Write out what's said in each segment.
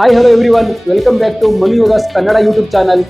Hi hello everyone welcome back to money yogas Kannada YouTube channel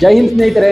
Jai Hind ಸ್ನೇಹಿತರೆ.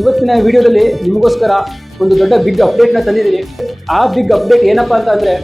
ಇವತ್ತಿನ ವಿಡಿಯೋದಲ್ಲಿ ನಿಮಗೋಸ್ಕರ ಒಂದು ದೊಡ್ಡ ಬಿಗ್ ಅಪ್ಡೇಟ್ನ ತಂದಿದ್ದೀನಿ. ಆ ಬಿಗ್ ಅಪ್ಡೇಟ್ ಏನಪ್ಪಾ ಅಂತ ಅಂದರೆ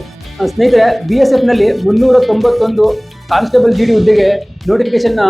ಸ್ನೇಹಿತರೆ ಬಿ ಎಸ್ ಎಫ್ನಲ್ಲಿ ಮುನ್ನೂರ ತೊಂಬತ್ತೊಂದು ಕಾನ್ಸ್ಟೇಬಲ್ ಜಿ ಡಿ ಹುದ್ದೆಗೆ ನೋಟಿಫಿಕೇಷನ್ನ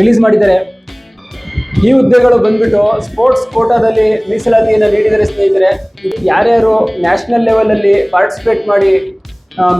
ರಿಲೀಸ್ ಮಾಡಿದ್ದಾರೆ. ಈ ಹುದ್ದೆಗಳು ಬಂದ್ಬಿಟ್ಟು ಸ್ಪೋರ್ಟ್ಸ್ ಕೋಟಾದಲ್ಲಿ ಮೀಸಲಾತಿಯನ್ನು ನೀಡಿದರೆ ಸ್ನೇಹಿತರೆ. ಯಾರ್ಯಾರು ನ್ಯಾಷನಲ್ ಲೆವೆಲಲ್ಲಿ ಪಾರ್ಟಿಸಿಪೇಟ್ ಮಾಡಿ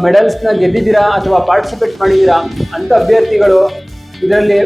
ಮೆಡಲ್ಸ್ನ ಗೆದ್ದಿದ್ದೀರಾ ಅಥವಾ ಪಾರ್ಟಿಸಿಪೇಟ್ ಮಾಡಿದ್ದೀರಾ ಅಂತ ಅಭ್ಯರ್ಥಿಗಳು ಇದರಲ್ಲಿ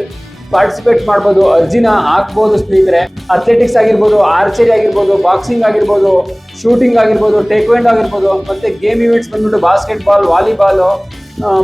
ಪಾರ್ಟಿಸಿಪೇಟ್ ಮಾಡ್ಬೋದು, ಅರ್ಜಿನ ಹಾಕ್ಬೋದು ಸ್ನೇಹಿತರೆ. ಅಥ್ಲೆಟಿಕ್ಸ್ ಆಗಿರ್ಬೋದು ಆರ್ಚರಿ ಆಗಿರ್ಬೋದು ಬಾಕ್ಸಿಂಗ್ ಆಗಿರ್ಬೋದು ಶೂಟಿಂಗ್ ಆಗಿರ್ಬೋದು ಟೇಕ್ವೆಂಡ್ ಆಗಿರ್ಬೋದು, ಮತ್ತು ಗೇಮ್ ಇವೆಂಟ್ಸ್ ಬಂದ್ಬಿಟ್ಟು ಬಾಸ್ಕೆಟ್ಬಾಲ್ ವಾಲಿಬಾಲು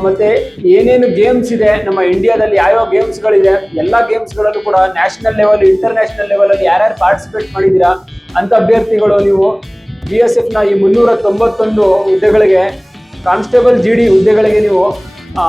ಮತ್ತು ಏನೇನು ಗೇಮ್ಸ್ ಇದೆ, ನಮ್ಮ ಇಂಡಿಯಾದಲ್ಲಿ ಯಾವ್ಯಾವ ಗೇಮ್ಸ್ಗಳಿದೆ ಎಲ್ಲ ಗೇಮ್ಸ್ಗಳಲ್ಲೂ ಕೂಡ ನ್ಯಾಷನಲ್ ಲೆವೆಲ್ ಇಂಟರ್ನ್ಯಾಷನಲ್ ಲೆವೆಲಲ್ಲಿ ಯಾರ್ಯಾರು ಪಾರ್ಟಿಸಿಪೇಟ್ ಮಾಡಿದ್ದೀರಾ ಅಂತ ಅಭ್ಯರ್ಥಿಗಳು ನೀವು ಬಿ ಎಸ್ ಎಫ್ನ ಈ ಮುನ್ನೂರ ತೊಂಬತ್ತೊಂದು ಹುದ್ದೆಗಳಿಗೆ ಕಾನ್ಸ್ಟೇಬಲ್ ಜಿ ಡಿ ಹುದ್ದೆಗಳಿಗೆ ನೀವು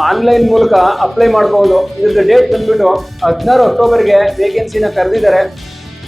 ಆನ್ಲೈನ್ ಮೂಲಕ ಅಪ್ಲೈ ಮಾಡ್ಬೋದು. ಇದ್ರದ್ದು ಡೇಟ್ ಬಂದ್ಬಿಟ್ಟು ಹದಿನಾರು ಅಕ್ಟೋಬರ್ಗೆ ವೇಕೆನ್ಸಿನ ಕರೆದಿದ್ದಾರೆ.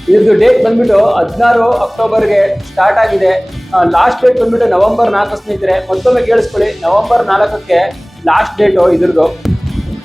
ಇದ್ರದ್ದು ಡೇಟ್ ಬಂದ್ಬಿಟ್ಟು ಹದಿನಾರು ಅಕ್ಟೋಬರ್ಗೆ ಸ್ಟಾರ್ಟ್ ಆಗಿದೆ. ಲಾಸ್ಟ್ ಡೇಟ್ ಬಂದ್ಬಿಟ್ಟು ನವೆಂಬರ್ ನಾಲ್ಕು ಸ್ನೇಹಿತರೆ, ಮತ್ತೊಮ್ಮೆ ಕೇಳಿಸ್ಕೊಳ್ಳಿ. ನವೆಂಬರ್ ನಾಲ್ಕಕ್ಕೆ ಲಾಸ್ಟ್ ಡೇಟು ಇದ್ರದ್ದು.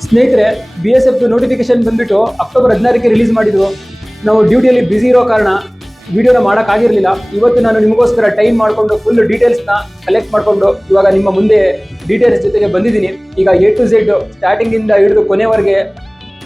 ಸ್ನೇಹಿತರೆ ಬಿ ಎಸ್ ಎಫ್ ನೋಟಿಫಿಕೇಶನ್ ಬಂದ್ಬಿಟ್ಟು ಅಕ್ಟೋಬರ್ ಹದಿನಾರಕ್ಕೆ ರಿಲೀಸ್ ಮಾಡಿದ್ರು ನಾವು ಡ್ಯೂಟಿಯಲ್ಲಿ ಬ್ಯುಸಿ ಇರೋ ಕಾರಣ ವಿಡಿಯೋನ ಮಾಡೋಕ್ಕಾಗಿರಲಿಲ್ಲ. ಇವತ್ತು ನಾನು ನಿಮಗೋಸ್ಕರ ಟೈಮ್ ಮಾಡಿಕೊಂಡು ಫುಲ್ ಡೀಟೇಲ್ಸ್ನ ಕಲೆಕ್ಟ್ ಮಾಡಿಕೊಂಡು ಇವಾಗ ನಿಮ್ಮ ಮುಂದೆ ಡೀಟೇಲ್ಸ್ ಜೊತೆಗೆ ಬಂದಿದ್ದೀನಿ. ಈಗ ಎ ಟು ಝೆಡ್ ಸ್ಟಾರ್ಟಿಂಗಿಂದ ಹಿಡಿದು ಕೊನೆವರೆಗೆ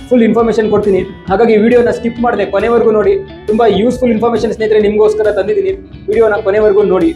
ಫುಲ್ ಇನ್ಫಾರ್ಮೇಷನ್ ಕೊಡ್ತೀನಿ. ಹಾಗಾಗಿ ವಿಡಿಯೋನ ಸ್ಕಿಪ್ ಮಾಡಿದೆ ಕೊನೆವರೆಗೂ ನೋಡಿ. ತುಂಬ ಯೂಸ್ಫುಲ್ ಇನ್ಫಾರ್ಮೇಷನ್ ಸ್ನೇಹಿತರೆ ನಿಮಗೋಸ್ಕರ ತಂದಿದ್ದೀನಿ. ವಿಡಿಯೋನ ಕೊನೆವರೆಗೂ ನೋಡಿ.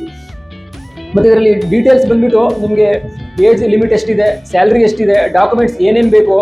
ಮತ್ತು ಇದರಲ್ಲಿ ಡೀಟೇಲ್ಸ್ ಬಂದ್ಬಿಟ್ಟು ನಿಮಗೆ ಏಜ್ ಲಿಮಿಟ್ ಎಷ್ಟಿದೆ ಸ್ಯಾಲ್ರಿ ಎಷ್ಟಿದೆ ಡಾಕ್ಯುಮೆಂಟ್ಸ್ ಏನೇನು ಬೇಕು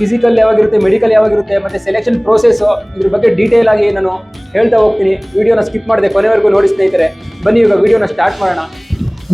ಫಿಸಿಕಲ್ ಯಾವಾಗಿರುತ್ತೆ ಮೆಡಿಕಲ್ ಯಾವಾಗಿರುತ್ತೆ, ಮತ್ತು ಸೆಲೆಕ್ಷನ್ ಪ್ರೋಸೆಸ್ಸು ಇದ್ರ ಬಗ್ಗೆ ಡೀಟೇಲ್ ಆಗಿ ನಾನು ಹೇಳ್ತಾ ಹೋಗ್ತೀನಿ. ವಿಡಿಯೋನ ಸ್ಕಿಪ್ ಮಾಡಿದೆ ಕೊನೆವರೆಗೂ ನೋಡಿ ಸ್ನೇಹಿತರೆ. ಬನ್ನಿ ಇವಾಗ ವಿಡಿಯೋನ ಸ್ಟಾರ್ಟ್ ಮಾಡೋಣ.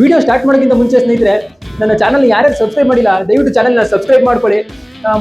ವಿಡಿಯೋ ಸ್ಟಾರ್ಟ್ ಮಾಡೋಕ್ಕಿಂತ ಮುಂಚೆ ಸ್ನೇಹಿತರೆ, ನನ್ನ ಚಾನಲ್ ಯಾರ್ಯಾರು ಸಬ್ಸ್ಕ್ರೈಬ್ ಮಾಡಿಲ್ಲ, ದಯವಿಟ್ಟು ಚಾನಲ್ನ ಸಬ್ಸ್ಕ್ರೈಬ್ ಮಾಡ್ಕೊಳ್ಳಿ.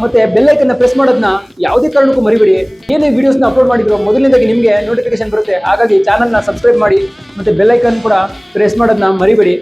ಮತ್ತೆ ಬೆಲ್ಲೈಕನ್ನ ಪ್ರೆಸ್ ಮಾಡೋದನ್ನ ಯಾವುದೇ ಕಾರಣಕ್ಕೂ ಮರಿಬೇಡಿ. ಏನೇ ವಿಡಿಯೋಸ್ನ ಅಪ್ಲೋಡ್ ಮಾಡಿದ್ರು ಮೊದಲನೇದಾಗಿ ನಿಮಗೆ ನೋಟಿಫಿಕೇಶನ್ ಬರುತ್ತೆ. ಹಾಗಾಗಿ ಚಾನಲ್ನ ಸಬ್ಸ್ಕ್ರೈಬ್ ಮಾಡಿ, ಮತ್ತೆ ಬೆಲ್ಲೈಕನ್ ಕೂಡ ಪ್ರೆಸ್ ಮಾಡೋದನ್ನ ಮರಿಬೇಡಿ.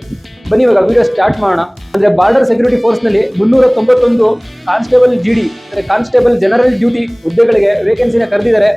ಬನ್ನಿ, ಇವಾಗ ವಿಡಿಯೋ ಸ್ಟಾರ್ಟ್ ಮಾಡೋಣ. ಅಂದ್ರೆ ಬಾರ್ಡರ್ ಸೆಕ್ಯೂರಿಟಿ ಫೋರ್ಸ್ನಲ್ಲಿ ಮುನ್ನೂರ ತೊಂಬತ್ತೊಂದು ಕಾನ್ಸ್ಟೇಬಲ್ ಜಿ ಡಿ ಅಂದರೆ ಕಾನ್ಸ್ಟೇಬಲ್ ಜನರಲ್ ಡ್ಯೂಟಿ ಹುದ್ದೆಗಳಿಗೆ ವೇಕೆನ್ಸಿನ ಕರೆದಿದ್ದಾರೆ.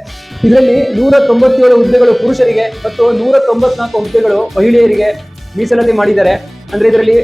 ಇದರಲ್ಲಿ ನೂರ ತೊಂಬತ್ತೇಳು ಹುದ್ದೆಗಳು ಪುರುಷರಿಗೆ ಮತ್ತು ನೂರ ತೊಂಬತ್ನಾಲ್ಕು ಹುದ್ದೆಗಳು ಮಹಿಳೆಯರಿಗೆ ಮೀಸಲಾತಿ ಮಾಡಿದ್ದಾರೆ. ಅಂದ್ರೆ ಇದರಲ್ಲಿ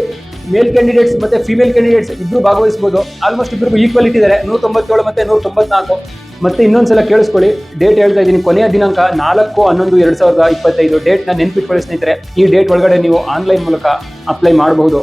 ಮೇಲ್ ಕ್ಯಾಂಡಿಡೇಟ್ಸ್ ಮತ್ತೆ ಫಿಮೇಲ್ ಕ್ಯಾಂಡಿಡೇಟ್ಸ್ ಇಬ್ರು ಭಾಗವಹಿಸಬಹುದು ಆಲ್ಮೋಸ್ಟ್ ಇಬ್ಬರಿಗೂ ಈಕ್ವಲ್ ಇಟ್ಟಿದ್ದಾರೆ. ನೂರ ತೊಂಬತ್ತೇಳು ಮತ್ತೆ ನೂರ ತೊಂಬತ್ನಾಲ್ಕು ಮತ್ತೆ ಇನ್ನೊಂದ್ಸಲ ಕೇಳಿಸ್ಕೊಳ್ಳಿ. ಡೇಟ್ ಹೇಳ್ತಾ ಇದ್ದೀನಿ. ಕೊನೆಯ ದಿನಾಂಕ ನಾಲ್ಕು ಹನ್ನೊಂದು ಎರಡ್ ಸಾವಿರದ ಇಪ್ಪತ್ತೈದು. ಡೇಟ್ನ ನೆನ್ಪಿಟ್ಕೊಳ್ಳಿ ಸ್ನೇಹಿತರೆ. ಈ ಡೇಟ್ ಒಳಗಡೆ ನೀವು ಆನ್ಲೈನ್ ಮೂಲಕ ಅಪ್ಲೈ ಮಾಡಬಹುದು.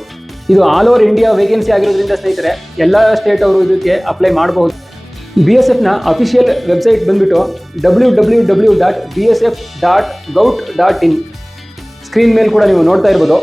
ಇದು ಆಲ್ ಓವರ್ ಇಂಡಿಯಾ ವೇಕೆನ್ಸಿ ಆಗಿರೋದ್ರಿಂದ ಸ್ನೇಹಿತರೆ, ಎಲ್ಲ ಸ್ಟೇಟ್ ಅವರು ಇದಕ್ಕೆ ಅಪ್ಲೈ ಮಾಡಬಹುದು. ಬಿ ಎಸ್ ಎಫ್ನ ಅಫಿಷಿಯಲ್ ವೆಬ್ಸೈಟ್ ಬಂದ್ಬಿಟ್ಟು W W W dot B S F dot gov dot in screen ಮೇಲೆ ಕೂಡ ನೀವು ನೋಡ್ತಾ ಇರ್ಬೋದು.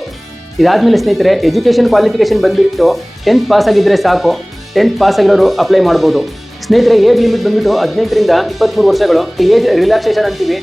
ಇದಾದ್ಮೇಲೆ ಸ್ನೇಹಿತರೆ ಎಜುಕೇಷನ್ ಕ್ವಾಲಿಫಿಕೇಶನ್ ಬಂದ್ಬಿಟ್ಟು ಟೆಂತ್ ಪಾಸ್ ಆಗಿದ್ರೆ ಸಾಕು. ಟೆಂತ್ ಪಾಸ್ ಆಗಿರೋರು ಅಪ್ಲೈ ಮಾಡ್ಬೋದು. ಸ್ನೇಹಿತರೆ ಏಜ್ ಲಿಮಿಟ್ ಬಂದ್ಬಿಟ್ಟು ಹದಿನೆಂಟರಿಂದ ಇಪ್ಪತ್ತ್ಮೂರು ವರ್ಷಗಳು. ಏಜ್ ರಿಲ್ಯಾಕ್ಸೇಷನ್ ಅಂತೀವಿ.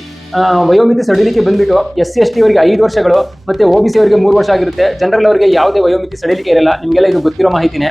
ವಯೋಮಿತಿ ಸಡಿಲಿಕೆ ಬಂದ್ಬಿಟ್ಟು ಎಸ್ ಸಿ ಎಸ್ ಅವರಿಗೆ ಐದು ವರ್ಷಗಳು, ಮತ್ತೆ ಒ ಬಿ ಸಿ ಅವರಿಗೆ ಮೂರು ವರ್ಷ ಆಗಿರುತ್ತೆ. ಜನರಲ್ ಅವರಿಗೆ ಯಾವುದೇ ವಯೋಮಿತಿ ಸಡಿಲಿಕೆ ಇರಲ್ಲ. ನಿಮಗೆಲ್ಲ ಇದು ಗೊತ್ತಿರೋ ಮಾಹಿತಿನೇ.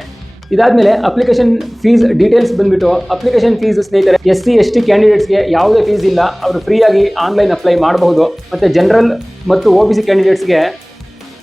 ಇದಾದ್ಮೇಲೆ ಅಪ್ಲಿಕೇಶನ್ ಫೀಸ್ ಡೀಟೇಲ್ಸ್ ಬಂದ್ಬಿಟ್ಟು ಅಪ್ಲಿಕೇಶನ್ ಫೀಸ್ ಸ್ನೇಹಿತರೆ ಎಸ್ ಸಿ ಎಸ್ ಟಿ ಕ್ಯಾಂಡಿಡೇಟ್ಸ್ಗೆ ಯಾವುದೇ ಫೀಸ್ ಇಲ್ಲ. ಅವರು ಫ್ರೀಯಾಗಿ ಆನ್ಲೈನ್ ಅಪ್ಲೈ ಮಾಡಬಹುದು. ಮತ್ತೆ ಜನರಲ್ ಮತ್ತು ಒ ಬಿ ಸಿ ಕ್ಯಾಂಡಿಡೇಟ್ಸ್ಗೆ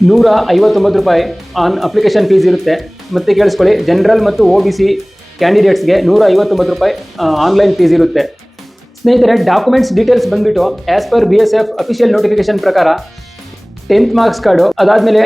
ನೂರ ಐವತ್ತೊಂಬತ್ತು ರೂಪಾಯಿ ಆನ್ ಅಪ್ಲಿಕೇಶನ್ ಫೀಸ್ ಇರುತ್ತೆ. ಮತ್ತೆ ಕೇಳಿಸ್ಕೊಳ್ಳಿ ಜನರಲ್ ಮತ್ತು ಒ ಬಿ ಸಿ ಕ್ಯಾಂಡಿಡೇಟ್ಸ್ಗೆ ನೂರ ಐವತ್ತೊಂಬತ್ತು ರೂಪಾಯಿ ಆನ್ಲೈನ್ ಫೀಸ್ ಇರುತ್ತೆ. ಸ್ನೇಹಿತರೆ ಡಾಕ್ಯುಮೆಂಟ್ಸ್ ಡೀಟೇಲ್ಸ್ ಬಂದ್ಬಿಟ್ಟು as per B S F official notification ಪ್ರಕಾರ ಟೆಂತ್ ಮಾರ್ಕ್ಸ್ ಕಾರ್ಡು ಅದಾದಮೇಲೆ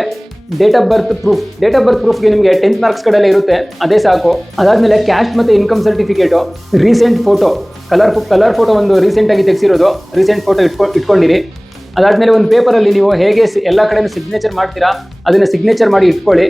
date of birth proof date of birth ಪ್ರೂಫ್ಗೆ ನಿಮಗೆ ಟೆಂತ್ ಮಾರ್ಕ್ಸ್ ಕಾರ್ಡಲ್ಲಿ ಇರುತ್ತೆ, ಅದೇ ಸಾಕು. ಅದಾದಮೇಲೆ ಕ್ಯಾಸ್ಟ್ ಮತ್ತು income certificate recent photo colour colour photo ಒಂದು ರೀಸೆಂಟಾಗಿ ತೆಗೆಸಿರೋದು ರೀಸೆಂಟ್ ಫೋಟೋ ಇಟ್ಕೊ, ಇಟ್ಕೊಂಡಿರಿ. ಅದಾದಮೇಲೆ ಒಂದು ಪೇಪರಲ್ಲಿ ನೀವು ಹೇಗೆ ಎಲ್ಲ ಕಡೆ ಸಿಗ್ನೇಚರ್ ಮಾಡ್ತೀರಾ, ಅದನ್ನು ಸಿಗ್ನೇಚರ್ ಮಾಡಿ ಇಟ್ಕೊಳ್ಳಿ.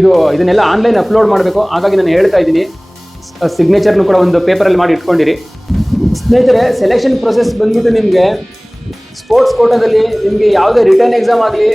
ಇದು, ಇದನ್ನೆಲ್ಲ ಆನ್ಲೈನ್ ಅಪ್ಲೋಡ್ ಮಾಡಬೇಕು. ಹಾಗಾಗಿ ನಾನು ಹೇಳ್ತಾ ಇದ್ದೀನಿ. ಸಿಗ್ನೇಚರ್ನು ಕೂಡ ಒಂದು ಪೇಪರಲ್ಲಿ ಮಾಡಿ ಇಟ್ಕೊಂಡಿರಿ. ಸ್ನೇಹಿತರೆ ಸೆಲೆಕ್ಷನ್ ಪ್ರೊಸೆಸ್ ಬಂದ್ಬಿಟ್ಟು ನಿಮಗೆ ಸ್ಪೋರ್ಟ್ಸ್ ಕೋಟಾದಲ್ಲಿ ನಿಮಗೆ ಯಾವುದೇ ರಿಟರ್ನ್ ಎಕ್ಸಾಮ್ ಆಗಲಿ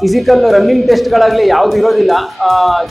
ಫಿಸಿಕಲ್ ರನ್ನಿಂಗ್ ಟೆಸ್ಟ್ಗಳಾಗಲಿ ಯಾವುದು ಇರೋದಿಲ್ಲ.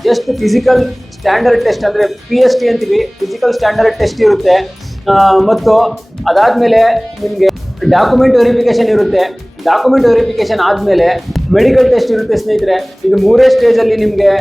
ಜಸ್ಟ್ ಫಿಸಿಕಲ್ ಸ್ಟ್ಯಾಂಡರ್ಡ್ ಟೆಸ್ಟ್ ಅಂದರೆ ಪಿ ಎಸ್ ಟಿ ಅಂತೀವಿ. ಫಿಸಿಕಲ್ ಸ್ಟ್ಯಾಂಡರ್ಡ್ ಟೆಸ್ಟ್ ಇರುತ್ತೆ. ಮತ್ತು ಅದಾದಮೇಲೆ ನಿಮಗೆ ಡಾಕ್ಯುಮೆಂಟ್ ವೆರಿಫಿಕೇಶನ್ ಇರುತ್ತೆ. ಡಾಕ್ಯುಮೆಂಟ್ ವೆರಿಫಿಕೇಶನ್ ಆದಮೇಲೆ ಮೆಡಿಕಲ್ ಟೆಸ್ಟ್ ಇರುತ್ತೆ ಸ್ನೇಹಿತರೆ. ಇದು ಮೂರೇ ಸ್ಟೇಜಲ್ಲಿ ನಿಮಗೆ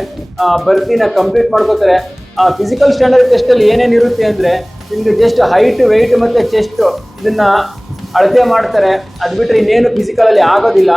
ಭರ್ತಿನ ಕಂಪ್ಲೀಟ್ ಮಾಡ್ಕೋತಾರೆ. ಫಿಸಿಕಲ್ ಸ್ಟ್ಯಾಂಡರ್ಡ್ ಟೆಸ್ಟಲ್ಲಿ ಏನೇನು ಇರುತ್ತೆ ಅಂದರೆ, ನಿಮಗೆ ಜಸ್ಟ್ ಹೈಟ್ ವೆಯ್ಟ್ ಮತ್ತು ಚೆಸ್ಟ್ ಇದನ್ನ ಅಳತೆ ಮಾಡ್ತಾರೆ. ಅದು ಬಿಟ್ಟರೆ ಇನ್ನೇನು ಫಿಸಿಕಲ್ ಅಲ್ಲಿ ಆಗೋದಿಲ್ಲ.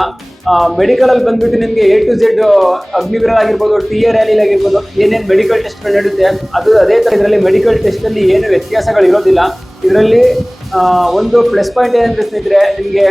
ಮೆಡಿಕಲ್ ಅಲ್ಲಿ ಬಂದ್ಬಿಟ್ಟು ನಿಮಗೆ ಎ ಟು ಝೆಡ್ ಅಗ್ನಿಗ್ರಹ ಆಗಿರ್ಬೋದು ಟಿ ಎ ರ್ಯಾಲಿ ಆಗಿರ್ಬೋದು, ಏನೇನು ಮೆಡಿಕಲ್ ಟೆಸ್ಟ್ಗಳು ನಡೆಯುತ್ತೆ, ಅದು ಅದೇ ಥರ ಇದರಲ್ಲಿ ಮೆಡಿಕಲ್ ಟೆಸ್ಟ್ ಅಲ್ಲಿ ಏನು ವ್ಯತ್ಯಾಸಗಳು ಇರೋದಿಲ್ಲ ಇದರಲ್ಲಿ ಒಂದು ಪ್ಲಸ್ ಪಾಯಿಂಟ್ ಏನಂದ್ರೆ ಸ್ನೇಹಿತರೆ, ನಿಮಗೆ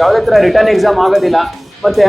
ಯಾವುದೇ ಥರ ರಿಟರ್ನ್ ಎಕ್ಸಾಮ್ ಆಗೋದಿಲ್ಲ. ಮತ್ತು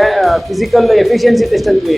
ಫಿಸಿಕಲ್ ಎಫಿಷಿಯನ್ಸಿ ಟೆಸ್ಟ್ ಅಂತೀವಿ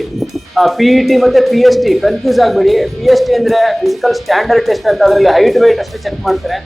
ಪಿ ಇ ಟಿ ಮತ್ತು ಪಿ ಎಚ್ ಟಿ ಕನ್ಫ್ಯೂಸ್ ಆಗಬೇಡಿ. ಪಿ ಎಸ್ ಟಿ ಅಂದರೆ ಫಿಸಿಕಲ್ ಸ್ಟ್ಯಾಂಡರ್ಡ್ ಟೆಸ್ಟ್ ಅಂತ ಅದರಲ್ಲಿ ಹೈಟ್ ವೈಟ್ ಅಷ್ಟೇ ಚೆಕ್ ಮಾಡ್ತಾರೆ.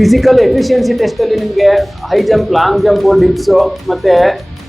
ಫಿಸಿಕಲ್ ಎಫಿಷಿಯನ್ಸಿ ಟೆಸ್ಟಲ್ಲಿ ನಿಮಗೆ high jump long jump dips ಮತ್ತು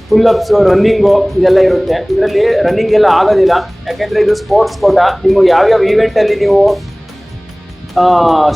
ಫುಲ್ ಅಪ್ಸು ರನ್ನಿಂಗು ಇದೆಲ್ಲ ಇರುತ್ತೆ. ಇದರಲ್ಲಿ ರನ್ನಿಂಗ್ ಎಲ್ಲ ಆಗೋದಿಲ್ಲ. ಯಾಕೆಂದರೆ ಇದು ಸ್ಪೋರ್ಟ್ಸ್ ಕೋಟ ಯಾವ ಯಾವ್ಯಾವ ಈವೆಂಟಲ್ಲಿ ನೀವು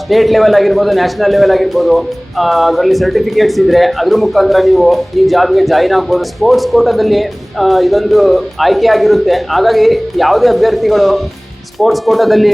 ಸ್ಟೇಟ್ ಲೆವೆಲ್ ಆಗಿರ್ಬೋದು ನ್ಯಾಷನಲ್ ಲೆವೆಲ್ ಆಗಿರ್ಬೋದು ಅದರಲ್ಲಿ ಸರ್ಟಿಫಿಕೇಟ್ಸ್ ಇದ್ದರೆ ಅದ್ರ ಮುಖಾಂತರ ನೀವು ಈ ಜಾಬ್ಗೆ ಜಾಯಿನ್ ಆಗ್ಬೋದು. ಸ್ಪೋರ್ಟ್ಸ್ ಕೋಟಾದಲ್ಲಿ ಇದೊಂದು ಆಯ್ಕೆ ಆಗಿರುತ್ತೆ. ಹಾಗಾಗಿ ಯಾವುದೇ ಅಭ್ಯರ್ಥಿಗಳು ಸ್ಪೋರ್ಟ್ಸ್ ಕೋಟಾದಲ್ಲಿ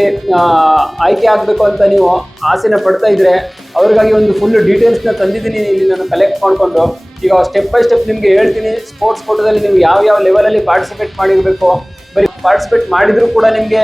ಆಯ್ಕೆ ಆಗಬೇಕು ಅಂತ ನೀವು ಆಸೆನ ಪಡ್ತಾ ಇದ್ರೆ ಅವ್ರಿಗಾಗಿ ಒಂದು ಫುಲ್ ಡೀಟೇಲ್ಸ್ನ ತಂದಿದ್ದೀನಿ ಇಲ್ಲಿ ನಾನು ಕಲೆಕ್ಟ್ ಮಾಡಿಕೊಂಡು. ಈಗ ಸ್ಟೆಪ್ ಬೈ ಸ್ಟೆಪ್ ನಿಮಗೆ ಹೇಳ್ತೀನಿ ಸ್ಪೋರ್ಟ್ಸ್ ಕೋಟಾದಲ್ಲಿ ನೀವು ಯಾವ ಯಾವ ಲೆವೆಲಲ್ಲಿ ಪಾರ್ಟಿಸಿಪೇಟ್ ಮಾಡಿರಬೇಕು. ಬರೀ ಪಾರ್ಟಿಸಿಪೇಟ್ ಮಾಡಿದರೂ ಕೂಡ ನಿಮಗೆ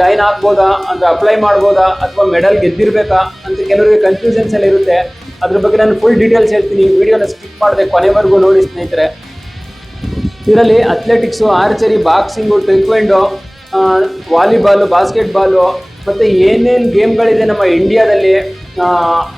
ಜಾಯಿನ್ ಆಗ್ಬೋದಾ, ಅಂದ್ರೆ ಅಪ್ಲೈ ಮಾಡ್ಬೋದಾ, ಅಥವಾ ಮೆಡಲ್ ಗೆದ್ದಿರ್ಬೇಕಾ ಅಂತ ಕೆಲವರಿಗೆ ಕನ್ಫ್ಯೂಷನ್ಸ್ ಎಲ್ಲ ಇರುತ್ತೆ. ಅದ್ರ ಬಗ್ಗೆ ನಾನು ಫುಲ್ ಡೀಟೇಲ್ಸ್ ಹೇಳ್ತೀನಿ. ವಿಡಿಯೋನ ಸ್ಕಿಪ್ ಮಾಡಿದೆ ಕೊನೆವರೆಗೂ ನೋಡಿ ಸ್ನೇಹಿತರೆ. ಇದರಲ್ಲಿ athletics archery boxing taekwondo volleyball basketball ಮತ್ತು ಏನೇನು ಗೇಮ್ಗಳಿದೆ ನಮ್ಮ ಇಂಡಿಯಾದಲ್ಲಿ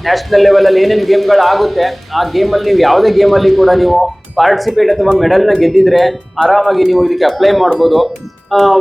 ನ್ಯಾಷನಲ್ ಲೆವೆಲಲ್ಲಿ ಏನೇನು ಗೇಮ್ಗಳು ಆಗುತ್ತೆ ಆ ಗೇಮಲ್ಲಿ ನೀವು ಯಾವುದೇ ಗೇಮಲ್ಲಿ ಕೂಡ ನೀವು ಪಾರ್ಟಿಸಿಪೇಟ್ ಅಥವಾ ಮೆಡಲ್ನ ಗೆದ್ದಿದ್ರೆ ಆರಾಮಾಗಿ ನೀವು ಇದಕ್ಕೆ ಅಪ್ಲೈ ಮಾಡ್ಬೋದು.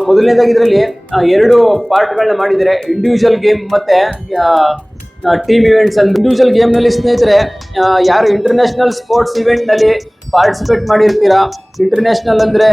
ಮೊದಲನೇದಾಗಿ ಇದರಲ್ಲಿ ಎರಡು ಪಾರ್ಟ್ಗಳನ್ನ ಮಾಡಿದರೆ ಇಂಡಿವಿಜುವಲ್ ಗೇಮ್ ಮತ್ತು ಟೀಮ್ ಇವೆಂಟ್ಸ್ ಅಂದ್ರೆ ಇಂಡಿವಿಜುವಲ್ ಗೇಮ್ನಲ್ಲಿ ಸ್ನೇಹಿತರೆ ಯಾರು ಇಂಟರ್ನ್ಯಾಷನಲ್ ಸ್ಪೋರ್ಟ್ಸ್ ಇವೆಂಟ್ನಲ್ಲಿ ಪಾರ್ಟಿಸಿಪೇಟ್ ಮಾಡಿರ್ತೀರಾ? ಇಂಟರ್ನ್ಯಾಷನಲ್ ಅಂದರೆ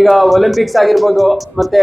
ಈಗ ಒಲಿಂಪಿಕ್ಸ್ ಆಗಿರ್ಬೋದು, ಮತ್ತು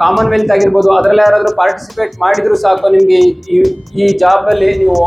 ಕಾಮನ್ವೆಲ್ತ್ ಆಗಿರ್ಬೋದು, ಅದರಲ್ಲಿ ಯಾರಾದರೂ ಪಾರ್ಟಿಸಿಪೇಟ್ ಮಾಡಿದ್ರು ಸಾಕು ನಿಮಗೆ ಈ ಈ ಜಾಬಲ್ಲಿ ನೀವು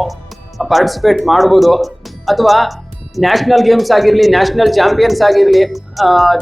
ಪಾರ್ಟಿಸಿಪೇಟ್ ಮಾಡ್ಬೋದು. ಅಥವಾ ನ್ಯಾಷನಲ್ ಗೇಮ್ಸ್ ಆಗಿರಲಿ ನ್ಯಾಷನಲ್ ಚಾಂಪಿಯನ್ಸ್ ಆಗಿರಲಿ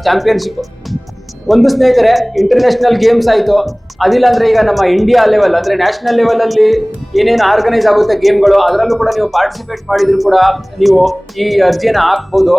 ಚಾಂಪಿಯನ್ಶಿಪ್ ಒಂದು ಸ್ನೇಹಿತರೆ ಇಂಟರ್ನ್ಯಾಷನಲ್ ಗೇಮ್ಸ್ ಆಯಿತು. ಅದಿಲ್ಲ ಅಂದ್ರೆ ಈಗ ನಮ್ಮ ಇಂಡಿಯಾ ಲೆವೆಲ್ ಅಂದ್ರೆ ನ್ಯಾಷನಲ್ ಲೆವೆಲ್ ಅಲ್ಲಿ ಏನೇನು ಆರ್ಗನೈಸ್ ಆಗುತ್ತೆ ಗೇಮ್ಗಳು ಅದರಲ್ಲೂ ಕೂಡ ನೀವು ಪಾರ್ಟಿಸಿಪೇಟ್ ಮಾಡಿದ್ರು ಕೂಡ ನೀವು ಈ ಅರ್ಜಿಯನ್ನು ಹಾಕ್ಬೋದು.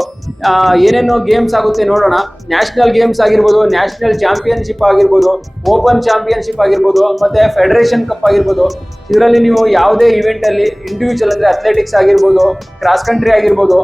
ಏನೇನು ಗೇಮ್ಸ್ ಆಗುತ್ತೆ ನೋಡೋಣ. ನ್ಯಾಷನಲ್ ಗೇಮ್ಸ್ ಆಗಿರ್ಬೋದು ನ್ಯಾಷನಲ್ ಚಾಂಪಿಯನ್ಶಿಪ್ ಆಗಿರ್ಬೋದು ಓಪನ್ ಚಾಂಪಿಯನ್ಶಿಪ್ ಆಗಿರ್ಬೋದು, ಮತ್ತೆ ಫೆಡರೇಷನ್ ಕಪ್ ಆಗಿರ್ಬೋದು. ಇದರಲ್ಲಿ ನೀವು ಯಾವುದೇ ಇವೆಂಟ್ ಅಲ್ಲಿ ಇಂಡಿವಿಜುವಲ್ ಅಂದ್ರೆ ಅಥ್ಲೆಟಿಕ್ಸ್ ಆಗಿರ್ಬೋದು ಕ್ರಾಸ್ ಕಂಟ್ರಿ ಆಗಿರ್ಬೋದು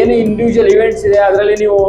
ಏನೇ ಇಂಡಿವಿಜುವಲ್ ಇವೆಂಟ್ಸ್ ಇದೆ, ಅದರಲ್ಲಿ ನೀವು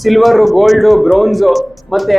ಸಿಲ್ವರು ಗೋಲ್ಡು ಬ್ರೌನ್ಸು ಮತ್ತೆ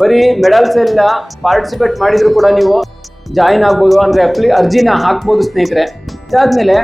ಬರೀ ಮೆಡಲ್ಸ್ ಎಲ್ಲ ಪಾರ್ಟಿಸಿಪೇಟ್ ಮಾಡಿದ್ರು ಕೂಡ ನೀವು ಜಾಯಿನ್ ಆಗ್ಬೋದು. ಅಂದರೆ ಅಪ್ಲಿ ಅರ್ಜಿನ ಹಾಕ್ಬೋದು ಸ್ನೇಹಿತರೆ. ಆದಮೇಲೆ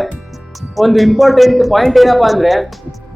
ಒಂದು ಇಂಪಾರ್ಟೆಂಟ್ ಪಾಯಿಂಟ್ ಏನಪ್ಪಾ ಅಂದರೆ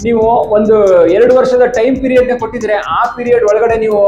ನೀವು ಒಂದು ಎರಡು ವರ್ಷದ ಟೈಮ್ ಪೀರಿಯಡ್ನ ಕೊಟ್ಟಿದ್ರೆ ಆ ಪೀರಿಯಡ್ ಒಳಗಡೆ ನೀವು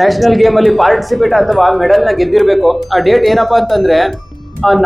ನ್ಯಾಷನಲ್ ಗೇಮಲ್ಲಿ ಪಾರ್ಟಿಸಿಪೇಟ್ ಅಥವಾ ಮೆಡಲ್ನ ಗೆದ್ದಿರಬೇಕು. ಆ ಡೇಟ್ ಏನಪ್ಪಾ ಅಂತಂದರೆ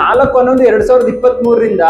ನಾಲ್ಕು ಹನ್ನೊಂದು ಎರಡು ಸಾವಿರದ ಇಪ್ಪತ್ತ್ಮೂರರಿಂದ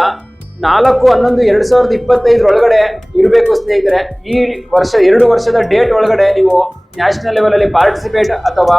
ನಾಲ್ಕು, ಹನ್ನೊಂದು, ಎರಡ್ ಸಾವಿರದ ಇಪ್ಪತ್ತೈದರೊಳಗಡೆ ಇರಬೇಕು ಸ್ನೇಹಿತರೆ. ಈ ವರ್ಷ, ಎರಡು ವರ್ಷದ ಡೇಟ್ ಒಳಗಡೆ ನೀವು ನ್ಯಾಷನಲ್ ಲೆವೆಲಲ್ಲಿ ಪಾರ್ಟಿಸಿಪೇಟ್ ಅಥವಾ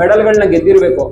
ಮೆಡಲ್ಗಳನ್ನ ಗೆದ್ದಿರಬೇಕು.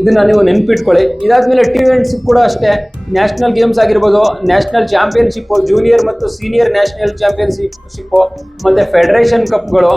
ಇದನ್ನ ನೀವು ನೆನ್ಪಿಟ್ಕೊಳ್ಳಿ. ಇದಾದ್ಮೇಲೆ ಇವೆಂಟ್ಸ್ ಕೂಡ ಅಷ್ಟೇ. ನ್ಯಾಷನಲ್ ಗೇಮ್ಸ್ ಆಗಿರ್ಬೋದು ನ್ಯಾಷನಲ್ ಚಾಂಪಿಯನ್ಶಿಪ್ ಜೂನಿಯರ್ ಮತ್ತು ಸೀನಿಯರ್ ನ್ಯಾಷನಲ್ ಚಾಂಪಿಯನ್ಶಿಪ್ ಮತ್ತೆ ಫೆಡರೇಷನ್ ಕಪ್ಗಳು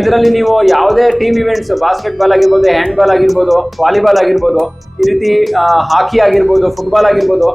ಇದರಲ್ಲಿ ನೀವು ಯಾವುದೇ ಟೀಮ್ ಇವೆಂಟ್ಸ್ ಬಾಸ್ಕೆಟ್ ಬಾಲ್ ಆಗಿರ್ಬೋದು ಹ್ಯಾಂಡ್ ಬಾಲ್ ಆಗಿರ್ಬೋದು ವಾಲಿಬಾಲ್ ಆಗಿರ್ಬೋದು, ಈ ರೀತಿ ಹಾಕಿ ಆಗಿರ್ಬೋದು ಫುಟ್ಬಾಲ್ ಆಗಿರ್ಬೋದು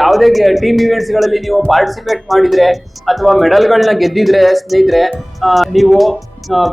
ಯಾವುದೇ ಟೀಮ್ ಇವೆಂಟ್ಸ್ಗಳಲ್ಲಿ ನೀವು ಪಾರ್ಟಿಸಿಪೇಟ್ ಮಾಡಿದ್ರೆ ಅಥವಾ ಮೆಡಲ್ಗಳನ್ನ ಗೆದ್ದಿದ್ರೆ, ಸ್ನೇಹಿತರೆ ನೀವು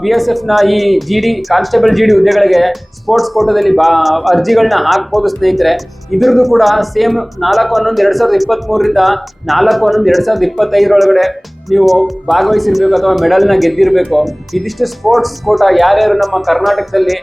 ಬಿ ಎಸ್ ಎಫ್ನ ಈ G D constable G D ಹುದ್ದೆಗಳಿಗೆ ಸ್ಪೋರ್ಟ್ಸ್ ಕೋಟದಲ್ಲಿ ಬಾ ಅರ್ಜಿಗಳನ್ನ ಹಾಕ್ಬೋದು ಸ್ನೇಹಿತರೆ. ಇದ್ರದ್ದು ಕೂಡ ಸೇಮ್ ನಾಲ್ಕು ಹನ್ನೊಂದು ಎರಡ್ ಸಾವಿರದ ಇಪ್ಪತ್ತ್ ಮೂರರಿಂದ ನಾಲ್ಕು ಹನ್ನೊಂದು ಎರಡ್ ಸಾವಿರದ ಇಪ್ಪತ್ತೈದರೊಳಗಡೆ ನೀವು ಭಾಗವಹಿಸಿರ್ಬೇಕು ಅಥವಾ ಮೆಡಲ್ನ ಗೆದ್ದಿರಬೇಕು. ಇದಿಷ್ಟು ಸ್ಪೋರ್ಟ್ಸ್ ಕೋಟ ಯಾರ್ಯಾರು ನಮ್ಮ ಕರ್ನಾಟಕದಲ್ಲಿ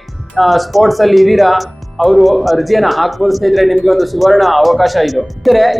ಸ್ಪೋರ್ಟ್ಸ್ ಅಲ್ಲಿ ಇದೀರಾ ಅವರು ಅರ್ಜಿಯನ್ನು ಹಾಕ್ಬೋದು ಸ್ನೇಹಿತರೆ. ನಿಮಗೆ ಒಂದು ಸುವರ್ಣ ಅವಕಾಶ ಇದು.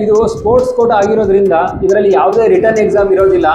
ಇದು ಸ್ಪೋರ್ಟ್ಸ್ ಕೋಟ ಆಗಿರೋದ್ರಿಂದ ಇದರಲ್ಲಿ ಯಾವುದೇ ರಿಟರ್ನ್ ಎಕ್ಸಾಮ್ ಇರೋದಿಲ್ಲ.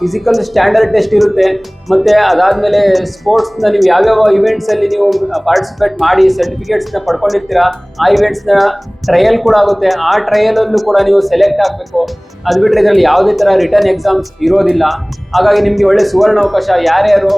ಫಿಸಿಕಲ್ ಸ್ಟ್ಯಾಂಡರ್ಡ್ ಟೆಸ್ಟ್ ಇರುತ್ತೆ. ಮತ್ತೆ ಅದಾದ್ಮೇಲೆ ಸ್ಪೋರ್ಟ್ಸ್ನ ನೀವು ಯಾವ್ಯಾವ ಇವೆಂಟ್ಸ್ ಅಲ್ಲಿ ನೀವು ಪಾರ್ಟಿಸಿಪೇಟ್ ಮಾಡಿ ಸರ್ಟಿಫಿಕೇಟ್ಸ್ನ ಪಡ್ಕೊಂಡಿರ್ತೀರಾ, ಆ ಇವೆಂಟ್ಸ್ನ ಟ್ರಯಲ್ ಕೂಡ ಆಗುತ್ತೆ. ಆ ಟ್ರಯಲ್ ಅಲ್ಲೂ ಕೂಡ ನೀವು ಸೆಲೆಕ್ಟ್ ಆಗಬೇಕು. ಅದು ಬಿಟ್ಟರೆ ಇದರಲ್ಲಿ ಯಾವುದೇ ಥರ ರಿಟರ್ನ್ ಎಕ್ಸಾಮ್ಸ್ ಇರೋದಿಲ್ಲ. ಹಾಗಾಗಿ ನಿಮಗೆ ಒಳ್ಳೆ ಸುವರ್ಣ ಅವಕಾಶ. ಯಾರ್ಯಾರು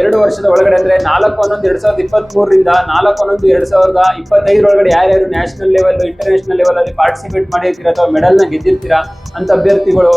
ಎರಡು ವರ್ಷದ ಒಳಗಡೆ ಅಂದ್ರೆ ನಾಲ್ಕು ಹನ್ನೊಂದು ಎರಡು ಸಾವಿರದ ಇಪ್ಪತ್ತ್ ಮೂರರಿಂದ ನಾಲ್ಕು ಹನ್ನೊಂದು ಎರಡು ಸಾವಿರದ ಇಪ್ಪತ್ತೈದರೊಳಗಡೆ ಯಾರ್ಯಾರು ನ್ಯಾಷನಲ್ ಲೆವೆಲ್ ಇಂಟರ್ನ್ಯಾಷನಲ್ ಲೆವೆಲ್ ಅಲ್ಲಿ ಪಾರ್ಟಿಸಿಪೇಟ್ ಮಾಡಿರ್ತೀರ ಅಥವಾ ಮೆಡಲ್ನ ಗೆದ್ದಿರ್ತೀರಾ ಅಂತ ಅಭ್ಯರ್ಥಿಗಳು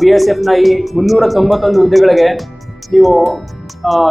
ಬಿ ಎಸ್ ಎಫ್ನ ಈ ಮುನ್ನೂರ ತೊಂಬತ್ತೊಂದು ಹುದ್ದೆಗಳಿಗೆ ನೀವು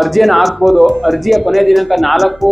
ಅರ್ಜಿಯನ್ನು ಹಾಕ್ಬೋದು. ಅರ್ಜಿಯ ಕೊನೆಯ ದಿನಾಂಕ ನಾಲ್ಕು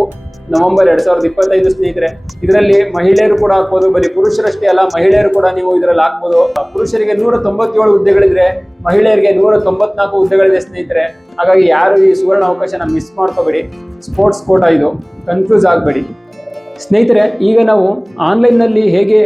ನವೆಂಬರ್ ಎರಡು ಸಾವಿರದ ಇಪ್ಪತ್ತೈದು ಸ್ನೇಹಿತರೆ. ಇದರಲ್ಲಿ ಮಹಿಳೆಯರು ಕೂಡ ಹಾಕ್ಬೋದು, ಬರೀ ಪುರುಷರಷ್ಟೇ ಅಲ್ಲ, ಮಹಿಳೆಯರು ಕೂಡ ನೀವು ಇದರಲ್ಲಿ ಹಾಕ್ಬೋದು. ಪುರುಷರಿಗೆ ನೂರ ತೊಂಬತ್ತೇಳು ಹುದ್ದೆಗಳಿದ್ರೆ ಮಹಿಳೆಯರಿಗೆ ನೂರ ತೊಂಬತ್ನಾಲ್ಕು ಹುದ್ದೆಗಳಿದೆ ಸ್ನೇಹಿತರೆ. ಹಾಗಾಗಿ ಯಾರು ಈ ಸುವರ್ಣ ಅವಕಾಶನ ಮಿಸ್ ಮಾಡ್ಕೋಬೇಡಿ. ಸ್ಪೋರ್ಟ್ಸ್ ಕೋಟ ಇದು. ಕನ್ಫ್ಯೂಸ್ ಆಗಬೇಡಿ. ಸ್ನೇಹಿತರೆ, ಈಗ ನಾವು ಆನ್ಲೈನ್ನಲ್ಲಿ ಹೇಗೆ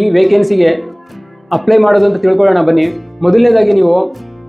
ಈ ವೇಕೆನ್ಸಿಗೆ ಅಪ್ಲೈ ಮಾಡೋದು ಅಂತ ತಿಳ್ಕೊಳ್ಳೋಣ ಬನ್ನಿ. ಮೊದಲನೇದಾಗಿ ನೀವು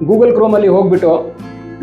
ಗೂಗಲ್ ಕ್ರೋಮಲ್ಲಿ ಹೋಗ್ಬಿಟ್ಟು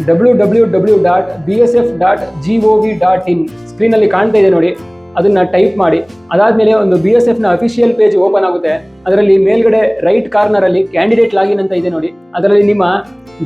W W W dot B S F dot G O V dot in ಸ್ಕ್ರೀನಲ್ಲಿ ಕಾಣ್ತಾ ಇದೆ ನೋಡಿ. ಅದನ್ನು ಟೈಪ್ ಮಾಡಿ. ಅದಾದಮೇಲೆ ಒಂದು ಬಿ ಎಸ್ ಎಫ್ನ ಅಫಿಷಿಯಲ್ ಪೇಜ್ ಓಪನ್ ಆಗುತ್ತೆ. ಅದರಲ್ಲಿ ಮೇಲ್ಗಡೆ ರೈಟ್ ಕಾರ್ನರಲ್ಲಿ ಕ್ಯಾಂಡಿಡೇಟ್ ಲಾಗಿನ್ ಅಂತ ಇದೆ ನೋಡಿ. ಅದರಲ್ಲಿ ನಿಮ್ಮ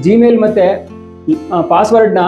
ಜಿಮೇಲ್ ಮತ್ತು ಪಾಸ್ವರ್ಡ್ನ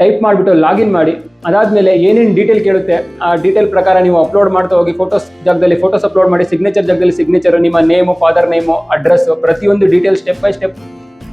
ಟೈಪ್ ಮಾಡಿಬಿಟ್ಟು ಲಾಗಿನ್ ಮಾಡಿ. ಅದಾದಮೇಲೆ ಏನೇನು ಡೀಟೇಲ್ ಕೇಳುತ್ತೆ, ಆ ಡೀಟೇಲ್ ಪ್ರಕಾರ ನೀವು ಅಪ್ಲೋಡ್ ಮಾಡ್ತಾ ಹೋಗಿ ಫೋಟೋಸ್ ಜಾಗದಲ್ಲಿ ಫೋಟೋಸ್ ಅಪ್ಲೋಡ್ ಮಾಡಿ ಸಿಗ್ನೇಚರ್ ಜಾಗದಲ್ಲಿ ಸಿಗ್ನೇಚರ್ ನಿಮ್ಮ ನೇಮು ಫಾದರ್ ನೇಮು ಅಡ್ರೆಸ್ ಪ್ರತಿಯೊಂದು ಡೀಟೇಲ್ ಸ್ಟೆಪ್ ಬೈ ಸ್ಟೆಪ್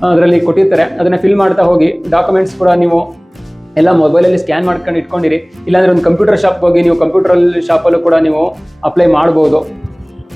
ಅದರಲ್ಲಿ ಕೊಟ್ಟಿರ್ತಾರೆ. ಅದನ್ನು ಫಿಲ್ ಮಾಡ್ತಾ ಹೋಗಿ ಡಾಕ್ಯುಮೆಂಟ್ಸ್ ಕೂಡ ನೀವು ಎಲ್ಲ ಮೊಬೈಲಲ್ಲಿ ಸ್ಕ್ಯಾನ್ ಮಾಡ್ಕೊಂಡು ಇಟ್ಕೊಂಡಿರಿ. ಇಲ್ಲಾಂದರೆ ಒಂದು ಕಂಪ್ಯೂಟರ್ ಶಾಪ್ ಹೋಗಿ ನೀವು ಕಂಪ್ಯೂಟರ್ ಶಾಪಲ್ಲೂ ಕೂಡ ನೀವು ಅಪ್ಲೈ ಮಾಡ್ಬೋದು.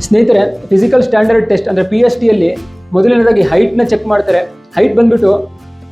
ಸ್ನೇಹಿತರೆ ಫಿಸಿಕಲ್ ಸ್ಟ್ಯಾಂಡರ್ಡ್ ಟೆಸ್ಟ್ ಅಂದರೆ ಪಿ ಎಚ್ ಟಿಯಲ್ಲಿ ಮೊದಲನೇದಾಗಿ ಹೈಟ್ನ ಚೆಕ್ ಮಾಡ್ತಾರೆ. ಹೈಟ್ ಬಂದ್ಬಿಟ್ಟು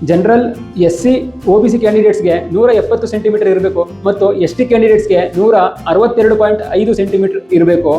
general S C O B C ಕ್ಯಾಂಡಿಡೇಟ್ಸ್ಗೆ ನೂರ ಎಪ್ಪತ್ತು ಸೆಂಟಿಮೀಟರ್ ಇರಬೇಕು ಮತ್ತು ಎಸ್ ಟಿ ಕ್ಯಾಂಡಿಡೇಟ್ಸ್ಗೆ ನೂರ ಅರವತ್ತೆರಡು ಪಾಯಿಂಟ್ ಐದು ಸೆಂಟಿಮೀಟರ್ ಇರಬೇಕು.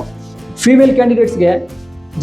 ಫೀಮೇಲ್ ಕ್ಯಾಂಡಿಡೇಟ್ಸ್ಗೆ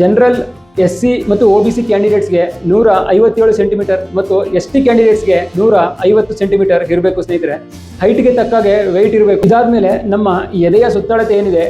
ಜನರಲ್ ಎಸ್ ಸಿ ಮತ್ತು ಒ ಬಿ ಸಿ ಕ್ಯಾಂಡಿಡೇಟ್ಸ್ಗೆ ನೂರ ಐವತ್ತೇಳು ಸೆಂಟಿಮೀಟರ್ ಮತ್ತು ಎಸ್ ಟಿ ಕ್ಯಾಂಡಿಡೇಟ್ಸ್ಗೆ ನೂರ ಐವತ್ತು ಸೆಂಟಿಮೀಟರ್ ಇರಬೇಕು ಸ್ನೇಹಿತರೆ. ಹೈಟ್ಗೆ ತಕ್ಕಾಗೆ ವೆಯ್ಟ್ ಇರಬೇಕು. ಇದಾದಮೇಲೆ ನಮ್ಮ ಎದೆಯ ಸುತ್ತಳತೆ ಏನಿದೆ?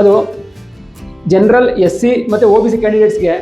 ಅದು ಜನರಲ್ ಎಸ್ ಸಿ ಮತ್ತು ಒ ಬಿ ಸಿ ಕ್ಯಾಂಡಿಡೇಟ್ಸ್ಗೆ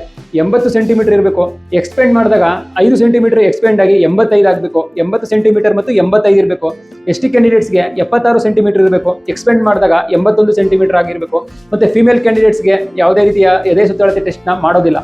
ಎಂಬತ್ತು ಸೆಂಟಿಮೀಟರ್ ಇರಬೇಕು. ಎಕ್ಸ್ಪೆಂಡ್ ಮಾಡಿದಾಗ ಐದು ಸೆಂಟಿಮೀಟರ್ ಎಕ್ಸ್ಪೆಂಡ್ ಆಗಿ ಎಂಬತ್ತೈದು ಆಗಬೇಕು. ಎಂಬತ್ತು ಸೆಂಟಿಮೀಟರ್ ಮತ್ತು ಎಂಬತ್ತೈದು ಇರಬೇಕು. ಎಸ್ ಟಿ ಕ್ಯಾಂಡಿಡೇಟ್ಸ್ಗೆ ಎಪ್ಪತ್ತಾರು ಸೆಂಟಿಮೀಟರ್ ಇರಬೇಕು. ಎಕ್ಸ್ಪೆಂಡ್ ಮಾಡಿದಾಗ ಎಂಬತ್ತೊಂದು ಸೆಂಟಿಮೀಟರ್ ಆಗಿರಬೇಕು. ಮತ್ತು ಫಿಮೇಲ್ ಕ್ಯಾಂಡಿಡೇಟ್ಸ್ಗೆ ಯಾವುದೇ ರೀತಿಯ ಎದೆ ಸುತ್ತಳತೆ ಟೆಸ್ಟ್ನ ಮಾಡೋದಿಲ್ಲ.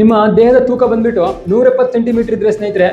ನಿಮ್ಮ ದೇಹದ ತೂಕ ಬಂದ್ಬಿಟ್ಟು ನೂರೆಪ್ಪತ್ತು ಸೆಂಟಿಮೀಟರ್ ಇದ್ರೆ ಸ್ನೇಹಿತರೆ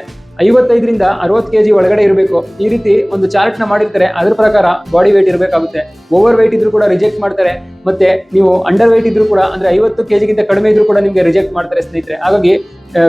ಐವತ್ತೈದರಿಂದ ಅರವತ್ತು ಕೆ ಜಿ ಒಳಗಡೆ ಇರಬೇಕು. ಈ ರೀತಿ ಒಂದು ಚಾರ್ಟ್ನ ಮಾಡಿರ್ತಾರೆ. ಅದರ ಪ್ರಕಾರ ಬಾಡಿ ವೆಯ್ಟ್ ಇರಬೇಕಾಗುತ್ತೆ. ಓವರ್ ವೆಯ್ಟ್ ಇದ್ರೂ ಕೂಡ ರಿಜೆಕ್ಟ್ ಮಾಡ್ತಾರೆ. ಮತ್ತೆ ನೀವು ಅಂಡರ್ ವೆಯ್ಟ್ ಇದ್ರೂ ಕೂಡ, ಅಂದ್ರೆ ಐವತ್ತು ಕೆ ಜಿಗಿಂತ ಕಡಿಮೆ ಇದ್ರೂ ಕೂಡ ನಿಮಗೆ ರಿಜೆಕ್ಟ್ ಮಾಡ್ತಾರೆ ಸ್ನೇಹಿತರೆ. ಹಾಗಾಗಿ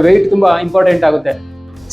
ವೆಯ್ಟ್ ತುಂಬಾ ಇಂಪಾರ್ಟೆಂಟ್ ಆಗುತ್ತೆ.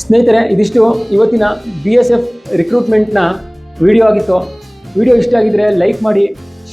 ಸ್ನೇಹಿತರೆ, ಇದಿಷ್ಟು ಇವತ್ತಿನ ಬಿ ಎಸ್ ಎಫ್ ರಿಕ್ರೂಟ್ಮೆಂಟ್ನ ವಿಡಿಯೋ ಆಗಿತ್ತು. ವಿಡಿಯೋ ಇಷ್ಟ ಆಗಿದ್ರೆ ಲೈಕ್ ಮಾಡಿ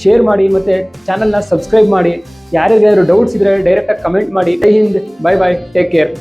ಶೇರ್ ಮಾಡಿ, ಮತ್ತು ಚಾನಲ್ನ ಸಬ್ಸ್ಕ್ರೈಬ್ ಮಾಡಿ. ಯಾರ್ಯಾರು ಡೌಟ್ಸ್ ಇದ್ರೆ ಡೈರೆಕ್ಟಾಗಿ ಕಮೆಂಟ್ ಮಾಡಿ. Jai Hind bye bye take care